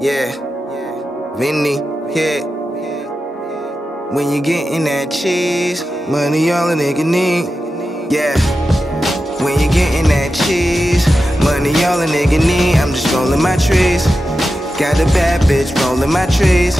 Yeah. Vinny, yeah. When you getting that cheese, money all a nigga need. Yeah. When you getting that cheese, money all a nigga need. I'm just rolling my trees. Got a bad bitch rolling my trees.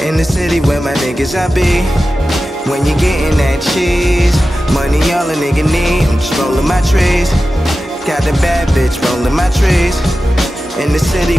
In the city where my niggas I be. When you getting that cheese, money all a nigga need. I'm just rolling my trees. Got a bad bitch rolling my trees.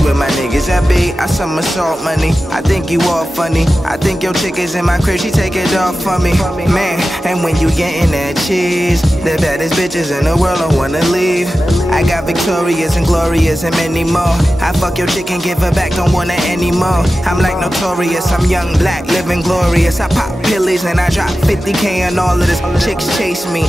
Where my niggas I be, I somersault money. I think you all funny. I think your chick is in my crib, she take it off for me. Man, and when you getting that cheese, the baddest bitches in the world don't wanna leave. I got victorious and glorious and many more. I fuck your chick and give her back, don't want her anymore. I'm like notorious, I'm young, black, living glorious. I pop pillies and I drop 50k on all of this. Chicks chase me,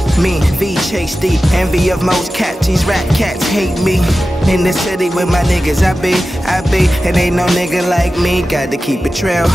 me, V chase D. Envy of most cats, these rat cats hate me. In the city with my niggas, I be, I be, and ain't no nigga like me. Got to keep it trail.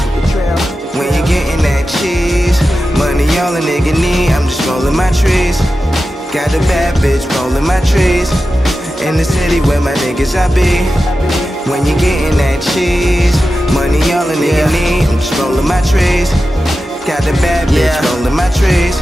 When you getting that cheese, money all a nigga need. I'm just rolling my trees. Got a bad bitch rolling my trees. In the city where my niggas I be. When you getting that cheese, money all a nigga need. I'm just rolling my trees. Got a bad bitch rolling my trees.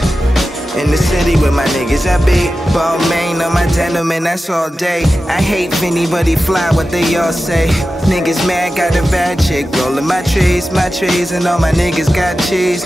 In the city with my niggas I be. Ball main on my and that's all day. I hate but he fly what they all say. Niggas mad, got a bad chick. Rolling my trees, my trees, and all my niggas got cheese.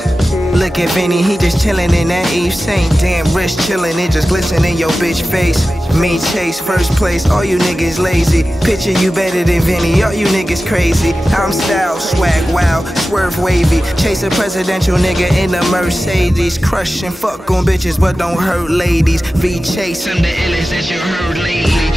Look at Vinny, he just chillin' in that Yves Saint. Damn, wrist chillin', it just glisten in your bitch face. Me chase first place, all you niggas lazy. Picture you better than Vinny, all you niggas crazy. I'm style, swag, wow, swerve wavy. Chase a presidential nigga in a Mercedes. Crush and fuck on bitches, but don't hurt ladies. V chase, I'm the illest that you heard lately.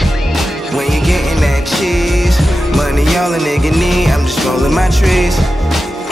When you getting that cheese, money all a nigga need. I'm just rolling my trees.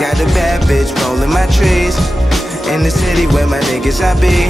Got a bad bitch rolling my trees. In the city where my niggas I be.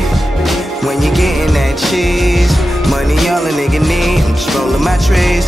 When you getting that cheese, money all a nigga need. I'm just rolling my trees.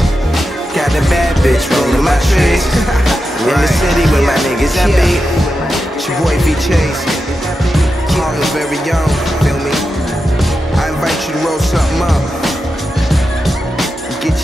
Got a bad bitch rolling my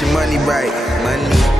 Your money right, money.